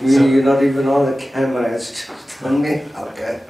You, you're not even on the camera, it's just on me. Okay.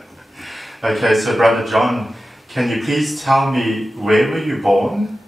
Okay, so Brother John, can you please tell me where were you born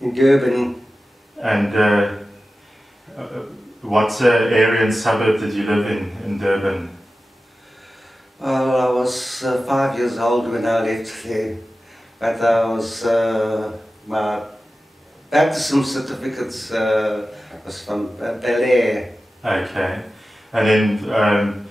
In Durban, and uh, uh, what uh, area and suburb did you live in in Durban? well, I was uh, five years old when I left there, but I was, uh, my baptism certificates uh, was from Bellair. Okay, and then um,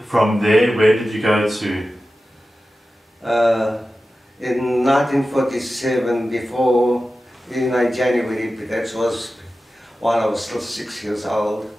from there, where did you go to? Uh, in 1947, before, in January, that was while I was still six years old,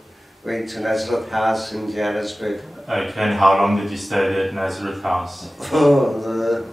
went to Nazareth House in Johannesburg. Okay, and how long did you stay there at Nazareth House? Oh, the,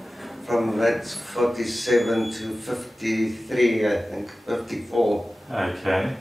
from that 47 to 53, I think, 54. Okay,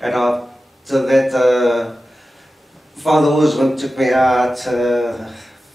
And after that, uh, Father Osmond took me out uh,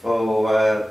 for uh,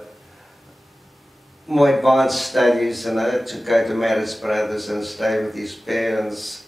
more advanced studies and I had to go to Marist Brothers and stay with his parents.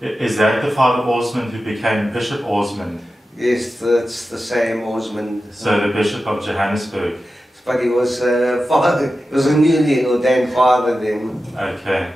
Is that the Father Osmond who became Bishop Osmond? Yes, that's the same Osmond. So the Bishop of Johannesburg. But he was uh, father, he was a newly ordained father then. Okay.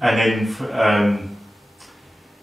And then um,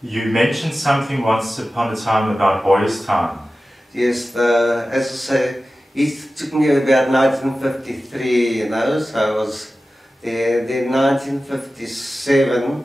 you mentioned something once upon a time about Boys Town. Yes, the, as I say, he took me about 1953, you know, so I was there. Then 1957,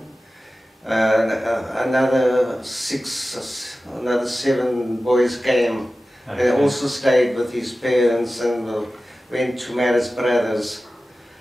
uh, uh, another six, another seven boys came. They also stayed with his parents and went to Marist Brothers.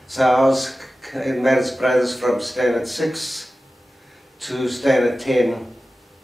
So I was in Marist Brothers from standard 6 to standard 10.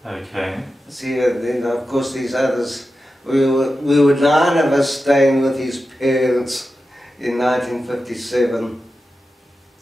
Okay. See, then of course these others, we were, we were nine of us staying with his parents in 1957.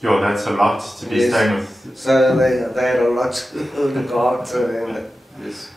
Yo, that's a lot to be Yes. staying with. So they, they had a lot to look after. And, yes.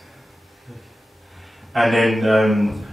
And then um,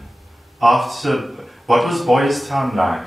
after, what was Boys Town like?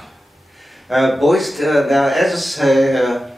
Uh, boys, uh, now as I say, uh,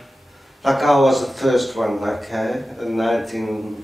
I was the first one, okay, in 19,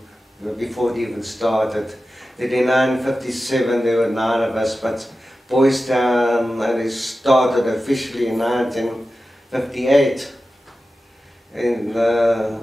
before it even started. Then in 1957 there were nine of us, but Boys Town and it started officially in 1958. And uh,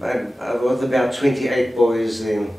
I I was about 28 boys then.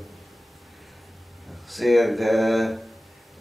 See, and, uh,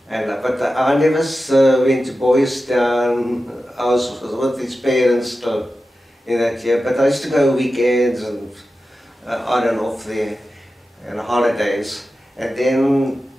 and uh, but I never uh, went to Boys Town. I was with his parents still in that year, but I used to go weekends and uh, on and off there and holidays. And then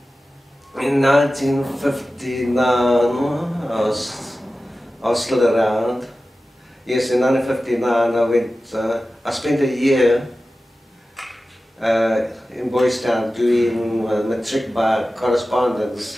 in 1959, I was, I was still around. Yes, in 1959 I went, uh, I spent a year uh, in Boys Town doing uh, matric by correspondence.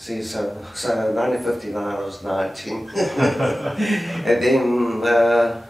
See, so, so 1959 I was 19. and then, uh,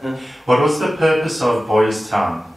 What was the purpose of Boys Town?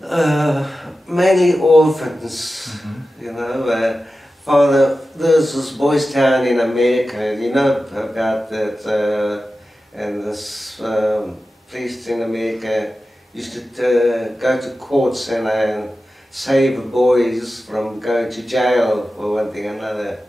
uh, mainly orphans, Mhm. you know. Uh, Father, there's this boys town in America, you know about that, uh, and this um, priest in America used to uh, go to courts and uh, save boys from going to jail for one thing or another.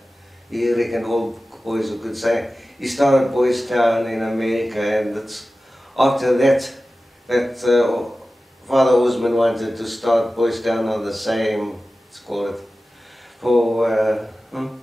He reckoned all boys were good. So he started Boys Town in America, and it's after that that uh, Father Osmond wanted to start Boys Town on the same, let's call it, for uh, hmm,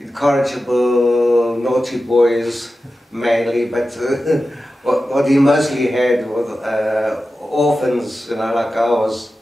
incorrigible, naughty boys mainly, but uh, what, what he mostly had was uh, orphans, you know, like was.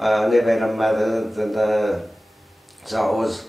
I never had a mother, and, uh, so I was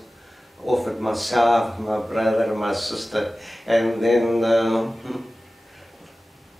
offered myself, my brother and my sister, and then, uh,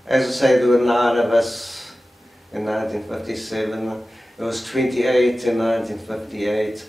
as I say, there were nine of us in 1957. There was 28 in 1958.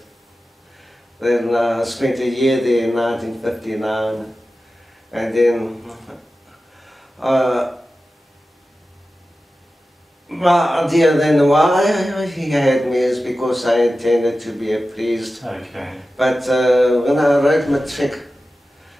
Then uh, I spent a year there in 1959. And then uh, my idea then why he had me is because I intended to be a priest. Okay. But uh, when I wrote matric,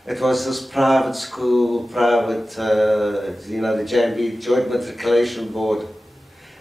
it was this private school, private, uh, you know, the JMB Joint Matriculation Board.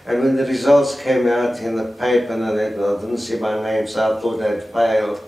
And when the results came out in the paper, and I didn't see my name, so I thought I'd failed.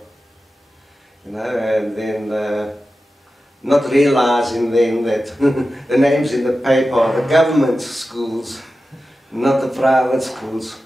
You know, and then uh, not realizing then that the names in the paper are the government schools, not the private schools.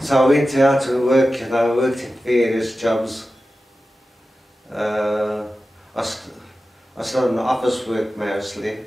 So I went out to work and I worked in various jobs. Uh, I, st I started in office work mostly.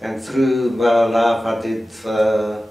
And through my life I did uh,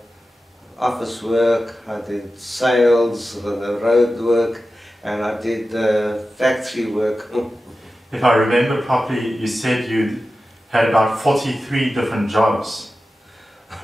office work, I did sales, the road work, and I did uh, factory work. if I remember properly, you said you had about 43 different jobs.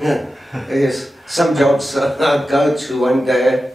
yes, some jobs I'd go to one day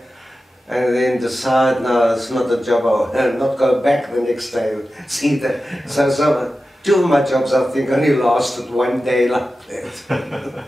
and then decide, no, it's not a job, I'll not go back the next day. See that? So, so two of my jobs I think only lasted one day like that.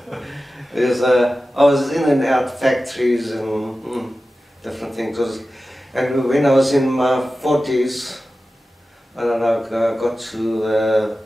Uh, I was in and out factories and mm, different things. And when I was in my 40s, I don't know, I got to uh,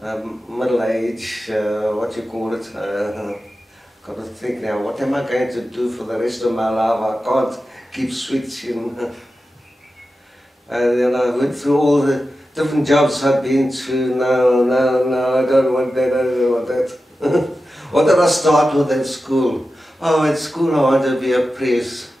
um, middle age, uh, what you call it, uh, got to think now, what am I going to do for the rest of my life? I can't keep switching. and then I went through all the different jobs I've been to. No, no, no, I don't want that, I don't want that. what did I start with at school? Oh, at school I wanted to be a priest.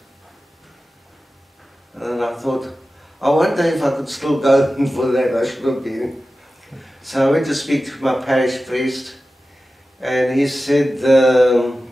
And I thought, I wonder if I could still go for that, I should have been. So I went to speak to my parish priest, and he said, um,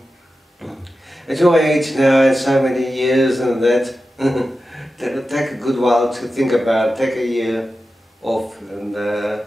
at your age now, and so many years and that, take a good while to think about take a year off. And uh,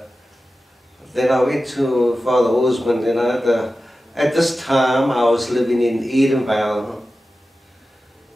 then I went to Father Osmond, you know, the, at this time I was living in Edenvale,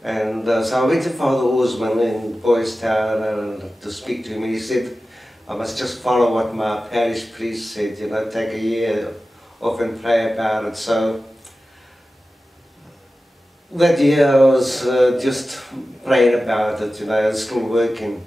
and uh, so I went to Father Osmond in Boys Town and to speak to him. And he said, I must just follow what my parish priest said, you know, take a year off and pray about it. So that year I was uh, just praying about it, you know, I was still working.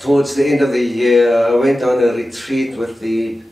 Towards the end of the year, I went on a retreat with the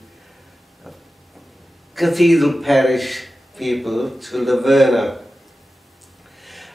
Cathedral Parish people to Laverna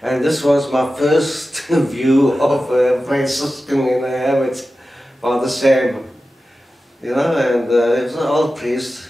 and this was my first view of a Franciscan in a habit, Father Sam. You know, and uh, was an old priest,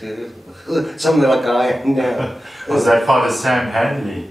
something like I am now. was that Father Sam Handley?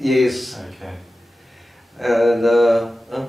Yes. Okay. And uh, I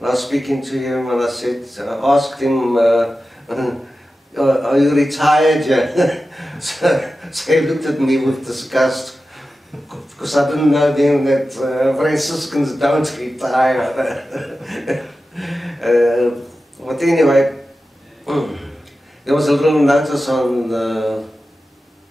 was speaking to him and I said, I asked him, uh, are you retired yet? so, so he looked at me with disgust because I didn't know then that uh, Franciscans don't retire. uh, but anyway, there was a little notice on the,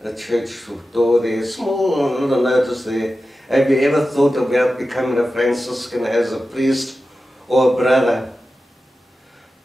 the church door there, small little notice there. Have you ever thought about becoming a Franciscan as a priest or a brother?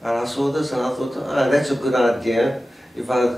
And I saw this and I thought, oh, that's a good idea. If I,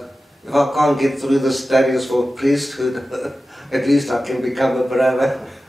if I can't get through the studies for priesthood, at least I can become a brother.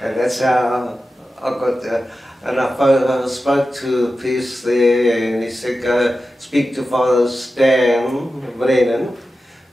and that's how I got there. And I spoke to priest there and he said, go speak to Father Stan Brennan,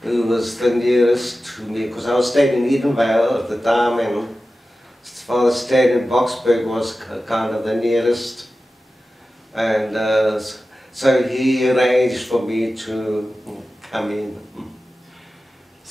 who was the nearest to me, because I was staying in Edenvale at the time and Father Stan in Boksburg was kind of the nearest. And uh, so he arranged for me to come in.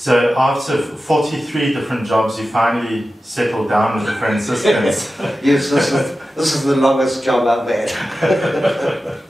So after 43 different jobs, you finally settled down with the Franciscans. yes, this is, this is the longest job I've had.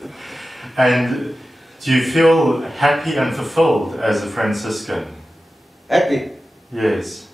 and do you feel happy and fulfilled as a Franciscan? Happy? Yes.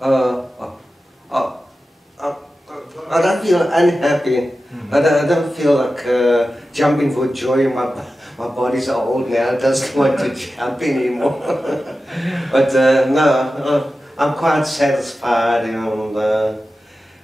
Uh, uh, uh, uh I don't feel unhappy. Mm -hmm. I, don't, I, don't, feel like uh, jumping for joy in my my body's old now, it doesn't want to jump anymore. but uh, no, I'm quite satisfied and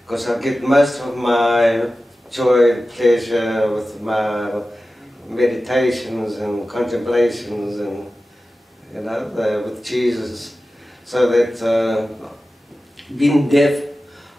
because I get most of my joy and pleasure with my meditations and contemplations and you know with Jesus so that uh, being deaf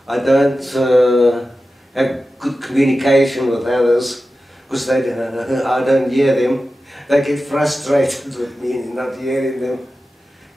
I don't uh, have good communication with others because they, uh, I don't hear them. They get frustrated with me not hearing them.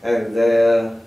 And uh,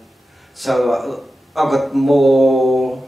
so I, I've got more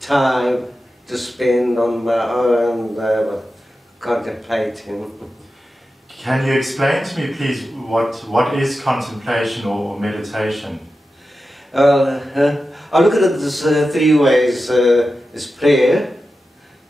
time to spend on my own uh, contemplating. Can you explain to me, please, what, what is contemplation or meditation? Uh, I look at it as uh, three ways. Uh, is prayer,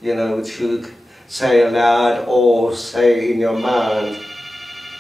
you know, which you say aloud or say in your mind,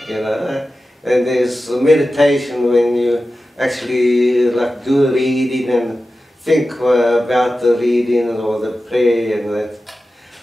you know. And there's meditation when you actually like do reading and think uh, about the reading or the prayer and that.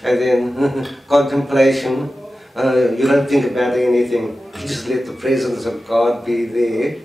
And then contemplation, uh, you don't think about anything. You just let the presence of God be there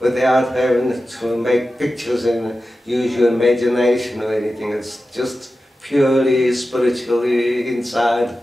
without having to make pictures and use your imagination or anything. It's just purely spiritually inside.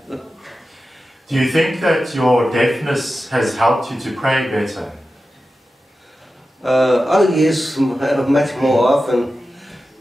Do you think that your deafness has helped you to pray better? Uh, oh yes, much more often.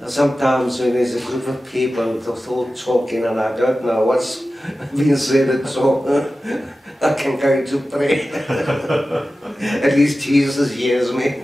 Sometimes when there's a group of people, they're all talking and I don't know what's being said at all. I can go to pray. At least Jesus hears me.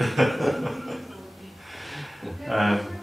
um,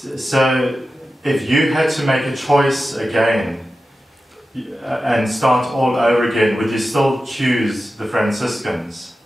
so, if you had to make a choice again uh, and start all over again, would you still choose the Franciscans?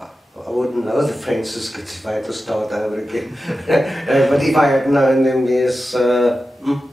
I wouldn't know the Franciscans if I had to start over again. uh, but if I had known them, yes, uh, mm,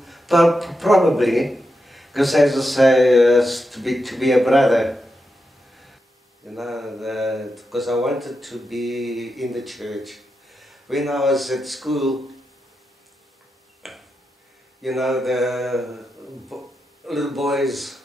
probably. Because as I say, uh, to be to be a brother, you know, because I wanted to be in the church. When I was at school, you know, the little boys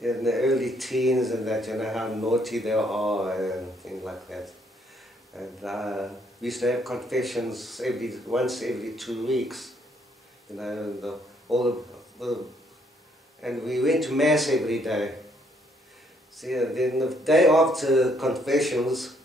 in the early teens and that, you know, how naughty they are and things like that. And uh, we used to have confessions every once every two weeks, you know, and the, all the, the, and we went to mass every day. See, then the day after confessions,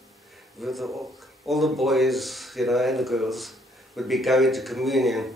with all, all the boys, you know, and the girls would be going to communion.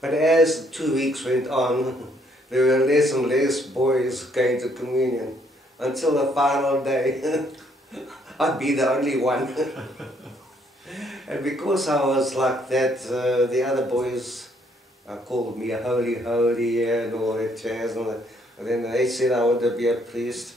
But as two weeks went on, there were less and less boys going to communion until the final day. I'd be the only one. and because I was like that, uh, the other boys uh, called me a holy, holy and all that jazz. And, and then they said I wanted to be a priest.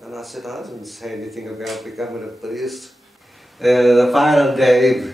And I said, I didn't say anything about becoming a priest. Uh, the final day,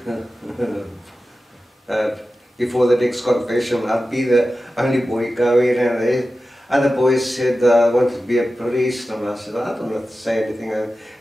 uh, before the next confession, I'd be the only boy going and they other boys said uh, I wanted to be a priest, and I said, I don't have to say anything.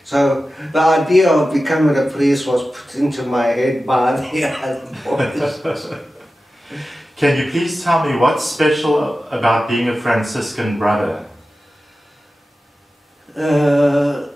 So the idea of becoming a priest was put into my head by the other boys. Can you please tell me what's special about being a Franciscan brother? Uh,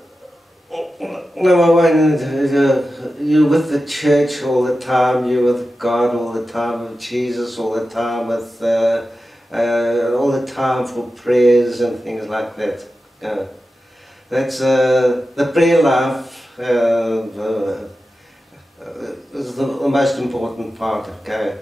number one, uh, you're with the church all the time, you're with God all the time, with Jesus all the time, with uh, uh, all the time for prayers and things like that. Uh, that's uh, the prayer life uh, is the, the, most important part. Okay,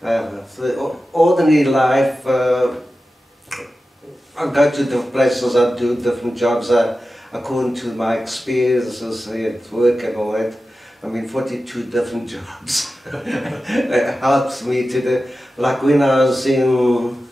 the ordinary life. I go to different places. I do different jobs. According to my experiences at work and all that. I mean, 42 different jobs. it helps me to do, like when I was in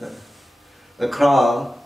the crowd,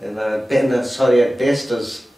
and uh, Ben, sorry, at Bestas,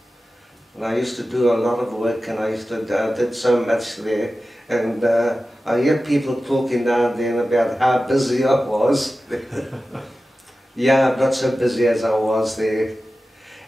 and I used to do a lot of work and I used to, I did so much there. And uh, I hear people talking down then about how busy I was. yeah, I'm not so busy as I was there.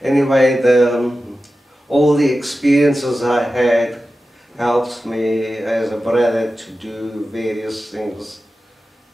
Anyway, the, um, all the experiences I had helped me as a brother to do various things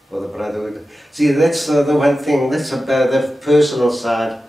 for the brotherhood. See, that's uh, the one thing, that's about the personal side.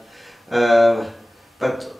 Uh, but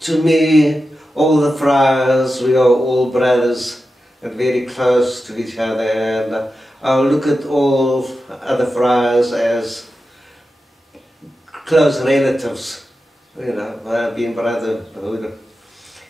to me, all the friars, we are all brothers and very close to each other. And I look at all other friars as close relatives, you know, uh, being brotherhood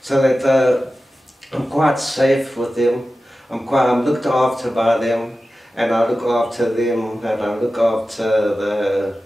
so that uh, I'm quite safe with them. I'm quite I'm looked after by them, and I look after them, and I look after the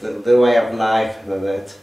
the, the way of life and that.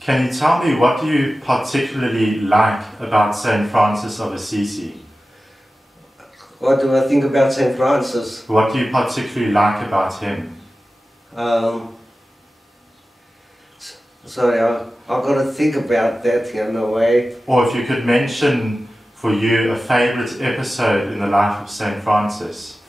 Can you tell me what do you particularly like about St. Francis of Assisi? What do I think about St. Francis? What do you particularly like about him? Um, I, I've got to think about that in a way. Or if you could mention for you a favorite episode in the life of St. Francis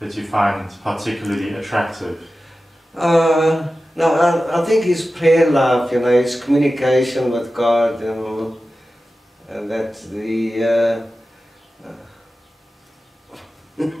that you find particularly attractive. Uh, no, I, I think his prayer life, you know, his communication with God, you know, and that the uh, uh,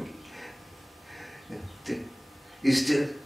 he's still. he wa-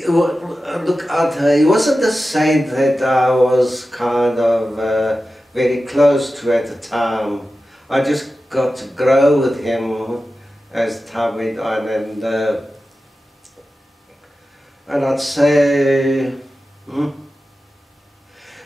Look at her. He wasn't the saint that I was kind of uh, very close to at the time. I just got to grow with him as time went on, and uh, and I'd say, hmm,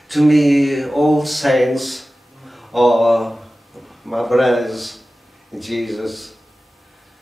to me, all saints are my brothers in Jesus.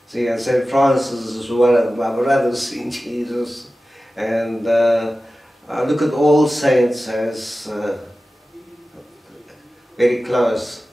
See, and St. Francis is one of my brothers in Jesus. And uh, I look at all saints as uh, very close.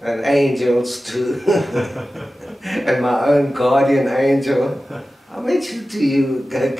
And angels too. and my own guardian angel. I mentioned to you, gave,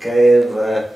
gave, uh,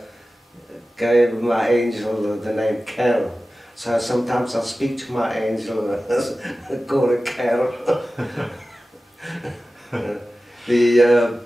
gave my angel the name Carol. So sometimes I speak to my angel, call her Carol. the, uh,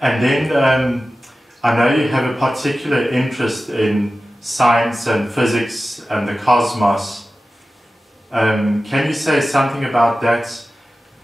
And then um, I know you have a particular interest in science and physics and the cosmos. Um, can you say something about that?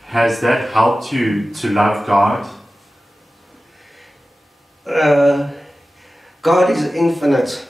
Has that helped you to love God? uh, God is infinite,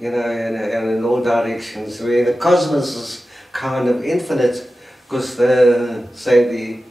you know, and, and in all directions. Where the cosmos is kind of infinite, because the say the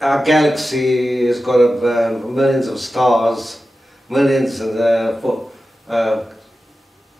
our galaxy has got uh, millions of stars, millions of uh, uh,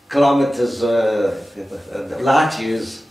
kilometers, uh, light years,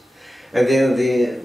and then the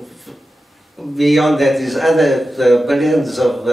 beyond that is other uh, billions of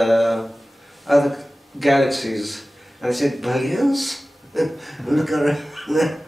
other galaxies. And I said, billions? Look around.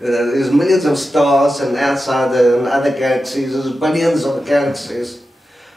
There's millions of stars and outside and other galaxies, there's billions of galaxies.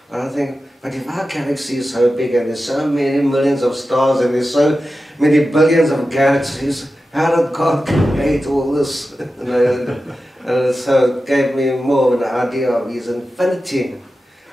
And I think, but if our galaxy is so big and there's so many millions of stars and there's so many billions of galaxies, how did God create all this? And so it gave me more of an idea of His infinity.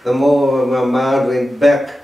The more my mind went back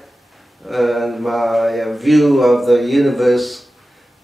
and my uh, view of the universe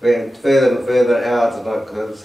went further and further out and I could,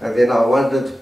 and then I wondered,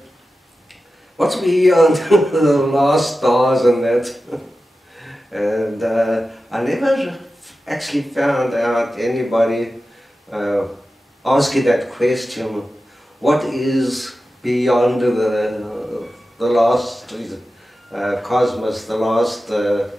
what's beyond the last stars and that? and uh, I never actually found out anybody uh, asking that question, what is beyond the, the last uh, cosmos, the last uh,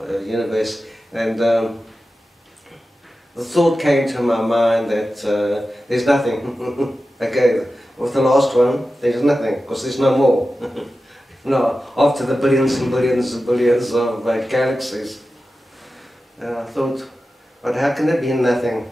uh, universe? And um, the thought came to my mind that uh, there's nothing. okay, with the last one, there's nothing, because there's no more. no, after the billions and billions and billions of uh, galaxies. And I thought, but how can there be nothing?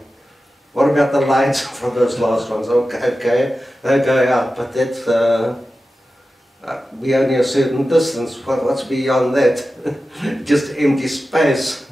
What about the lights from those last ones? Okay, okay, they go out, but that's uh, uh, be only a certain distance. What, what's beyond that? Just empty space.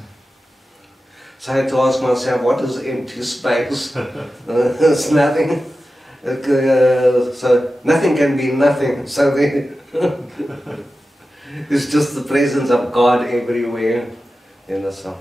So I had to ask myself, what is empty space? uh, it's nothing. Uh, so nothing can be nothing. So then it's just the presence of God everywhere. You know, so.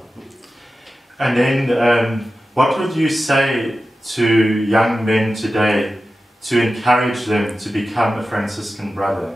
And then, um, what would you say to young men today to encourage them to become a Franciscan brother?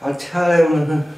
I tell them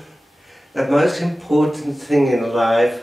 the most important thing in life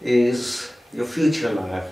is your future life.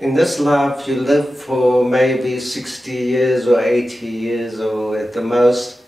In this life, you live for maybe 60 years or 80 years or at the most,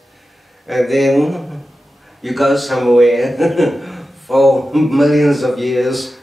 and then you go somewhere for millions of years.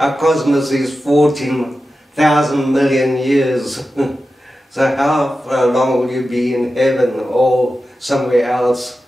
Our cosmos is 14,000 million years. so how long will you be in heaven or somewhere else?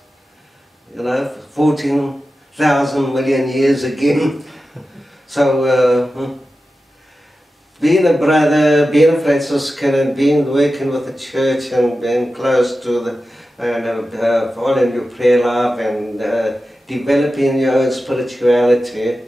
You know, 14,000 million years again. So, uh, being a brother, being a Franciscan, and being working with the church and being close to the and uh, following your prayer life and uh, developing your own spirituality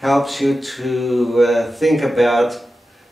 helps you to uh, think about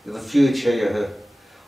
the future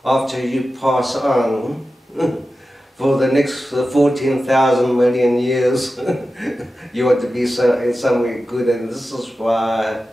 after you pass on for the next 14,000 million years you want to be so, in some way good and this is why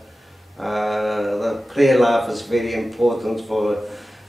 uh, the prayer life is very important for,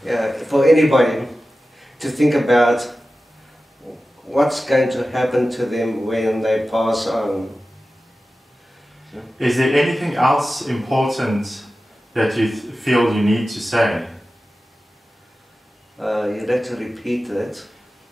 uh, for anybody to think about what's going to happen to them when they pass on. Is there anything else important that you feel you need to say? Uh, you'd have to repeat it.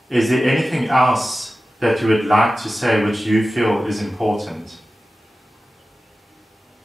Is there anything else that you would like to say which you feel is important?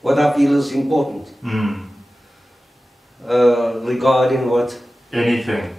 What I feel is important. Mm. Uh, regarding what? Anything.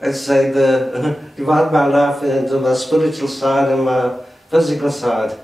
I'd say the divide my life into my spiritual side and my physical side.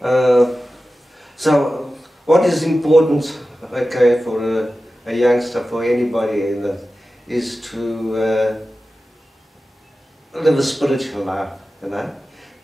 Uh, so, what is important, okay, for a, a youngster, for anybody in that, is to uh, live a spiritual life, you know,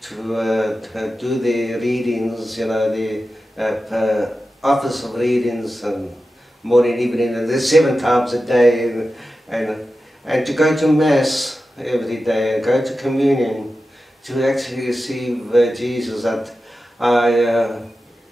to, uh, do the readings, you know, the uh, office of readings and morning, evening, and there's seven times a day, and, and, and to go to Mass every day, and go to communion, to actually receive uh, Jesus. That I, uh,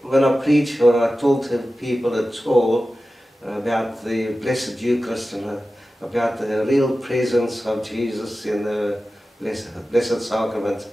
when I preach or I talk to people at all about the Blessed Eucharist and uh, about the real presence of Jesus in the Blessed, Blessed Sacrament.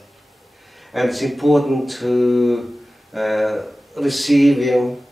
And it's important to uh, receive Him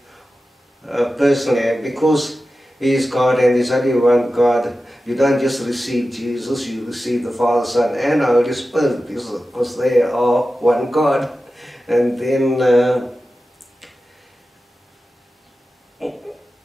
uh, personally because He is God and there's only one God. You don't just receive Jesus, you receive the Father, Son, and Holy Spirit because they are one God. And then uh,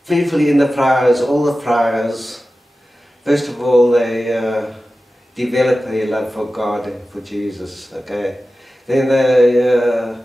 faithfully in the prayers, all the prayers, first of all they uh, develop their love for God and for Jesus, okay? Then they uh,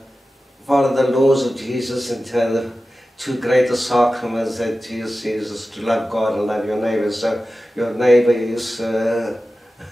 follow the laws of Jesus and tell the two greatest sacraments that Jesus says is to love God and love your neighbor. So your neighbor is, uh,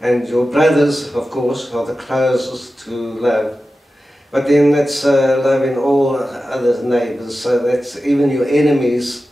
and your brothers, of course, are the closest to love. But then that's uh, loving all other neighbors, so that's even your enemies,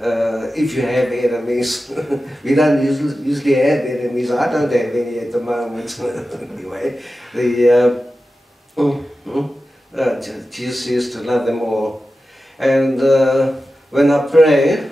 uh, if you have enemies. we don't usually, usually have enemies. I don't have any at the moment. anyway, the uh, mm, mm, uh, Jesus to love them all. And uh, when I pray,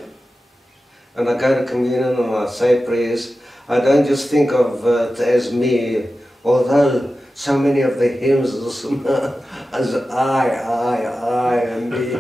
and I go to communion and I say prayers, I don't just think of it as me, although so many of the hymns as I, I, I, and me,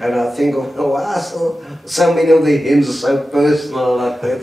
and I think, oh, wow, so, so many of the hymns are so personal like that.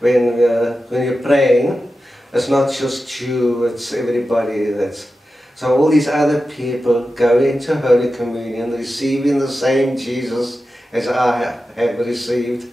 When, uh, when you're praying, it's not just you, it's everybody that's... So all these other people go into Holy Communion receiving the same Jesus as I have received.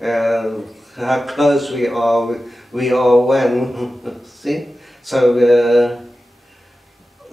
Uh, how close we are, we, we are one, see? So uh,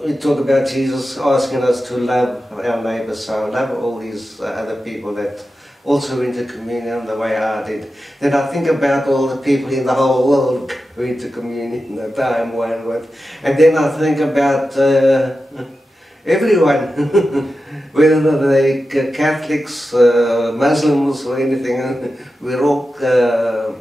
we talk about Jesus asking us to love our neighbours, so love all these uh, other people that also went to communion the way I did. Then I think about all the people in the whole world who went to communion that I'm one with. And then I think about uh, everyone, whether they're Catholics, uh, Muslims or anything, we're all uh,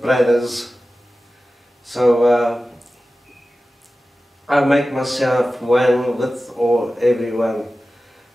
brothers. So uh, I make myself one with all everyone.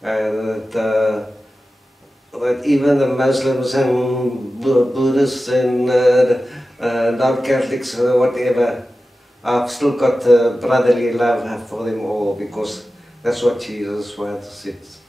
And that, uh, that even the Muslims and Buddhists and uh, uh, non-Catholics or whatever, I've still got brotherly love for them all because that's what Jesus wants. It's,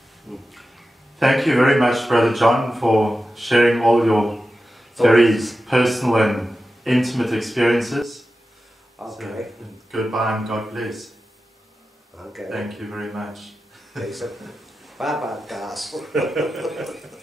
Thank you very much, Brother John, for sharing all your very personal and intimate experiences. Okay. So, goodbye and God bless. Okay. Thank you very much. Bye bye, guys.